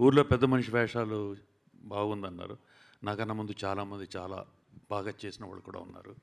ఊర్లో పెద్ద మనిషి వేషాలు బాగుందన్నారు. నాకన్నా ముందు చాలామంది చాలా బాగా చేసిన వాళ్ళు కూడా ఉన్నారు.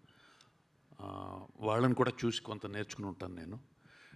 వాళ్ళని కూడా చూసి కొంత నేర్చుకుని ఉంటాను నేను.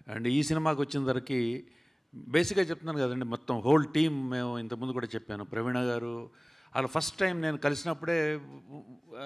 అండ్ ఈ సినిమాకి వచ్చిన ధరకి బేసిక్గా చెప్తున్నాను కదండి మొత్తం హోల్ టీమ్ మేము ఇంతకుముందు కూడా చెప్పాను. ప్రవీణ గారు అలా ఫస్ట్ టైం నేను కలిసినప్పుడే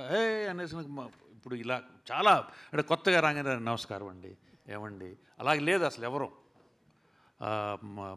హే అనేసి నాకు ఇప్పుడు ఇలా చాలా అంటే కొత్తగా రాగానే నమస్కారం అండి. ఏమండి? అలాగే లేదు అసలు ఎవరు?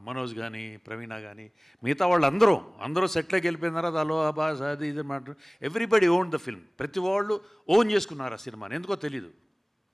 మనోజ్ కానీ ప్రవీణ కానీ మిగతా వాళ్ళు అందరూ అందరూ సెట్లోకి వెళ్ళిపోయిన తర్వాత అలో అబాస్ అది ఇది మాట ఎవ్రీబడి ఓన్ ద ఫిల్మ్ ప్రతి వాళ్ళు ఓన్ చేసుకున్నారు ఆ సినిమాని. ఎందుకో తెలీదు.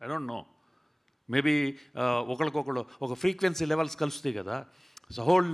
ఐ డోంట్ నో మేబీ ఒకరికొకళ్ళు ఒక ఫ్రీక్వెన్సీ లెవెల్స్ కలుస్తాయి కదా. సో హోల్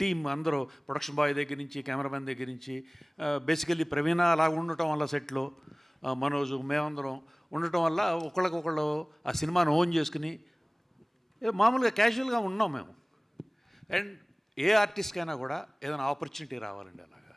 టీమ్ అందరూ ప్రొడక్షన్ బాయ్ దగ్గర నుంచి కెమెరామెన్ దగ్గర నుంచి బేసికల్లీ ప్రవీణ అలా ఉండటం వల్ల సెట్లో మనోజ్ మేమందరం ఉండటం వల్ల ఒకళ్ళకొకళ్ళు ఆ సినిమాను ఓన్ చేసుకుని మామూలుగా క్యాజువల్గా ఉన్నాం మేము. అండ్ ఏ ఆర్టిస్ట్కైనా కూడా ఏదైనా ఆపర్చునిటీ రావాలండి అలాగా.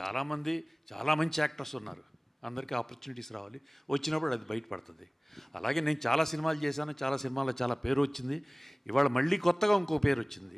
చాలామంది చాలా మంచి యాక్టర్స్ ఉన్నారు. అందరికీ ఆపర్చునిటీస్ రావాలి. వచ్చినప్పుడు అది బయటపడుతుంది. అలాగే నేను చాలా సినిమాలు చేశాను చాలా సినిమాల్లో చాలా పేరు వచ్చింది. ఇవాళ మళ్ళీ కొత్తగా ఇంకో పేరు వచ్చింది.